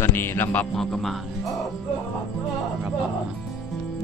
ตอนนี้ลำบับเฮาก็มาลำบับ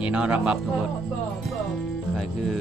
นี่เนาะลำบับทุกคนใครคือ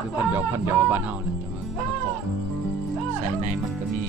คือพิ่นเดียวพิ่นเดียวบบ้านเฮาแหละแต่ว่าเขาถอใส่ในมันก็มี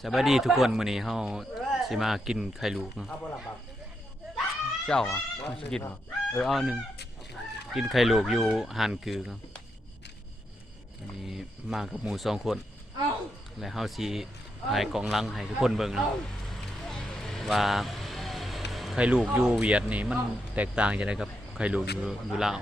สวัสดีทุกคนมื้อนี้เฮาสิมากินไข่ลูกเนาะเจ้าอะไม่สิกินเหรอเออเอาหนึ่งกินไข่ลูกอยู่หันคือครับอันนี้มากับหมูสองคน และเฮาสิถ่ายกองลังให้ทุกคนเบิ่งเนาะว่าไข่ลูกอยู่เวียดนี่มันแตกต่างจังไดกับไข่ลูกอยู่อยู่ลาว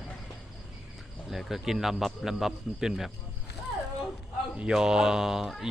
แล้วก็กินลำบับลำบับมันเป็นแบบยอ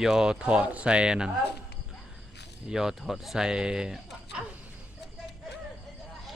ยอถอดใส่นั่นยอถอดใส่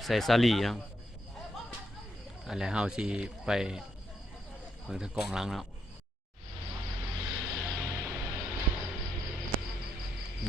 ใส่สาลีเนาะอะไรเฮาสิไปเบิ่งทางกองลังเนาะ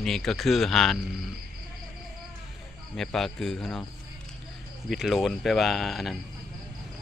นี่ก็คือหานแม่ปลากือเขาเนาะวิดโลนไปลว่าอันนั้น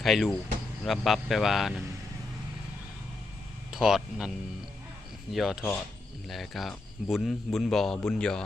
ไข่ลูกรับบับไปลว่าอันนั้นถอดนั่นยอถอดแล้วก็บุญบุญบอบุญยอ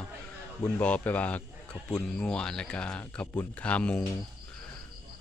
บุญบอไปลว่าข้าวปุ่นงัวแล้วก็ข้าวปุ่นขาหมู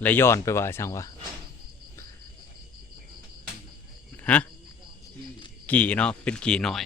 และย้อนไปลว่าช่างวะฮะกี่เนาะเป็นกี่หน่อย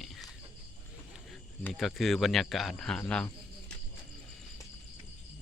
นี่ก็คือบรรยากาศหาดเรา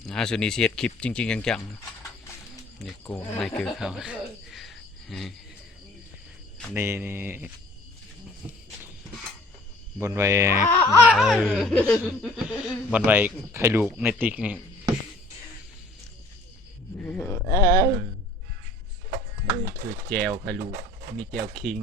นะส่วนนี้เสียดคลิปจริง ๆ จังๆนี่โกงไม่เคือเขานี่นี่บนไว้บนไว้ไข่ลูกในติ๊กนี่นี่คือแจวไข่ลูก มีแจวคิง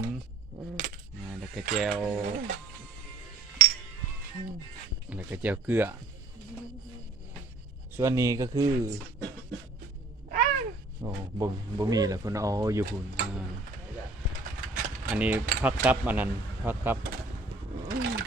แล้วก็แจว แล้วก็เจียวเกลือ ส่วนนี้ก็คือโอ้บ่บ่มีแล้วเพิ่นเอาอยู่พุ่นอันนี้ผักกับอันนั้นผักกับ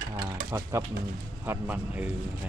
อ่าผักกับอืมผัดมันเออไหน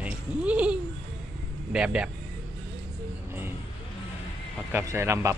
แดบแดบนี่ผักกับใส่ลำบับ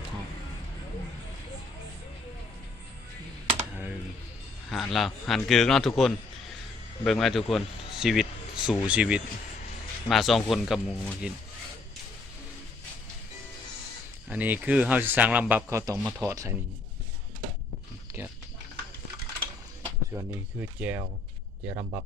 หารเราหารเกลือเนาะทุกคน เบิ่งไว้ทุกคน ชีวิตสู่ชีวิต มาสองคนกับหมูมากิน อันนี้คือเฮาสิสร้างลำบับเขาต้องมาถอดใส่นี่แกะส่วนนี้คือแจวแจวลำบับ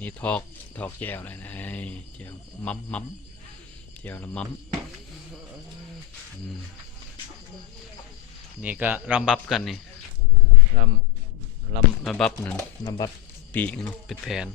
นี่ทอกทอกแจวเลยนะแจวมัมมัมแจวละมัมอืมนี่ก็ลำบับกันนี่ ลำลำลำบับนั่นลำบับปีกเนาะเป็นแผน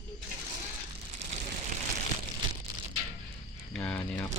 งานนี่เนาะ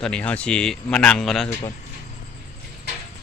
ตอนนี้เฮาชีมานั่งก่อนนะทุกคน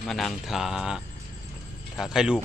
มานั่งถาถาไข่ลูก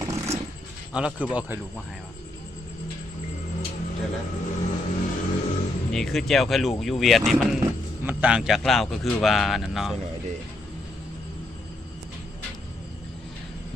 เอาแล้วคือเอาไข่ลูกมาให้วะเดี๋ยวนะนี่คือแจวไข่ลูกอยู่เวียดนี่มันมันต่างจากลาวก็คือว่านั่นเนาะ ใช่ไหนเด้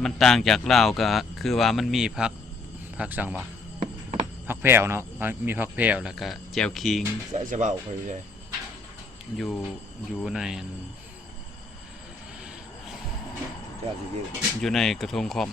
มันต่างจากลาวก็คือว่ามันมีพักพักสังวะพักแผ่วเนาะมีพักแผ่วแล้วก็แจวคิงใส่สะเบาค่อยเลยอยู่อยู่ในอันเจ้าสิยืดอยู่ในกระทงคอม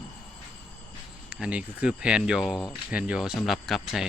อันนี้ก็คือแผ่นยอแผ่นยอสำหรับกับใส่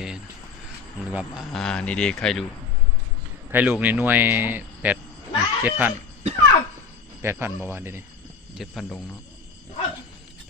หรือแบบอ่านี่เดีไข่ลูกไข่ลูกในหน่วยแปดเจ็ดพันแปดพันบ่ว่าเดี๋ยวนี้เจ็ดพันดงเนาะแ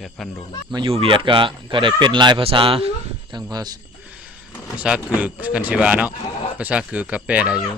ปดพันดงมาอยู่เวียดก็ก็ได้เป็นลายภาษาทั้งภาษาภาษาคือกันสิวาเนาะภาษาคือกับแปลได้อยู่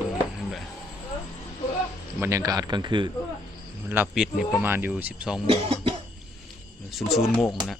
อืมเห็นไหมบรรยากาศกลางคืนมันรับปิดนี่ประมาณอยู่ 12โมงศูนย์ศูนย์โมงนะ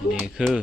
นนี้คือ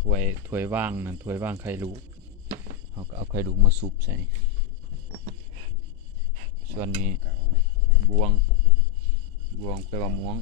ถ้วยถ้วยว่างนั่นถ้วยว่างไข่ลูกเอาเอาไข่ลูกมาสุบใส่ส่วนนี้ บวง บวงไปลว่าม่วง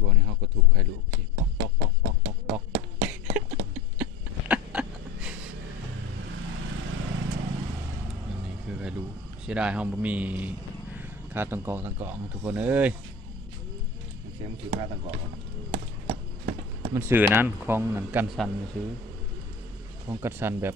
บวงนี่เขาก็ทุบไข่ลูกสิปอกปอกปอกปอกปอกปอกอันนี้คือไข่ลูกเสียดายเขาบ่มีค่าตังกอกตังกอกทุกคนเอ้ยเสียงถือผ้าตังกอกมันสื่อนั้นของนั้นกันสันซื้อของกันสันแบบ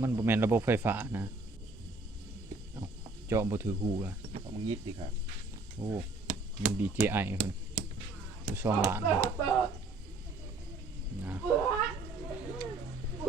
มันบ่แม่นระบบไฟฟ้านะ เอ้าเจาะบ่ถือหูล่ะเอามึงยิดดิครับโอ้ยัง DJI เพิ่นอยู่สองล้านครับนะ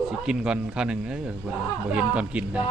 สิกินก่อนข้าวหนึงเอ้อบ่บ่เห็นตอนกินเลย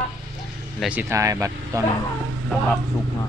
และสิทายบัดตอนลำบับสุกเนาะ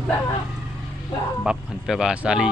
บับหันไปว่าซาลี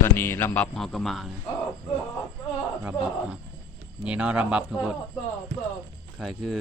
ตอนนี้ลำบับเฮาก็มาแล้วลำบับเนาะนี่เนาะลำบับทุกคน ใครคือ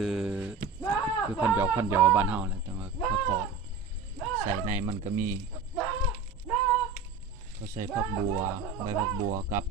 คือคนเดียวคนเดียวบ้านเฮาแหละแต่ว่าเขาทอดใส่ในมันก็มีเขาใส่ผักบัวใบผักบัวกับ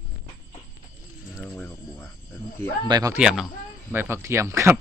เรื่องไว้หกบัวแล้วเทียบใบผักเทียมเนาะใบผักเทียมครับ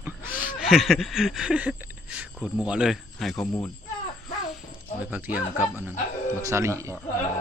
ขูดหมัวเลยให้ข้อมูลใบผักเทียมกับอันนั้นมักซาลีก็เอา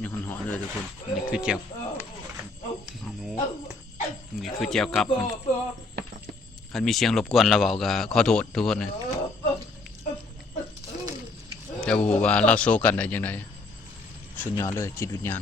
นี่หอนๆเลยทุกคนอันนี่คือเจียวหนูนี่คือเจียวกับมัน คันมีเสียงรบกวนเราเว้าก็ขอโทษทุกคนเลยแต่บ่ฮู้ว่าเราโซกันได้จังไดสุดยอดเลยจิตวิญญาณ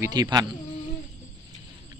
วิธีพัน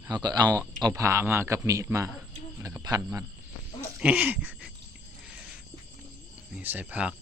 เขาก็เอาเอาผามากับมีดมา แล้วก็พันมันนี่ใส่ผัก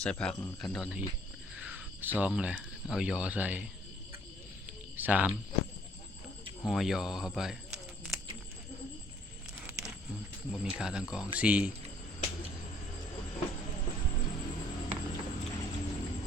ใส่ผักคันตอนฮีทสองเลยเอายอใส่สาม อยอเข้าไปอืมบ่มีขาตั้งกองสี่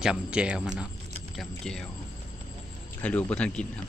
จำแจวมันเนาะจำแจวใครรู้บ่ทันกินครับ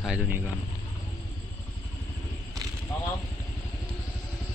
ทายตัวนี้ก่อน Ngon không?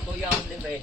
Cô dâu đem về.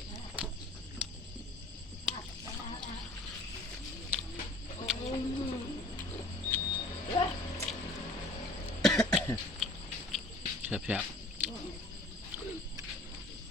แซ่บๆ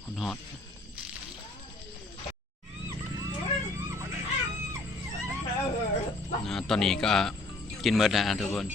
ฮอนฮอนนะตอนนี้ก็กินเมดแล้วนะทุกคน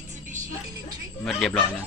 เมดเรียบร้อยแล้ว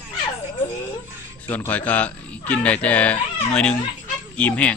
ส่วนข่อยก็กินได้แต่หน่วยหนึ่งอิ่มแห้ง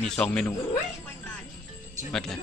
มีสองเมนูเมดเลย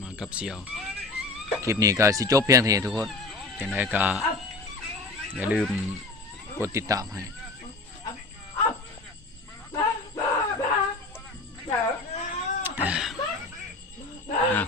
มากับเสี่ยว คลิปนี้ก็สิจบเพียงเท่านี้ทุกคนจังไดก็ อย่าลืมกดติดตามให้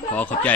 ขอขอบใจ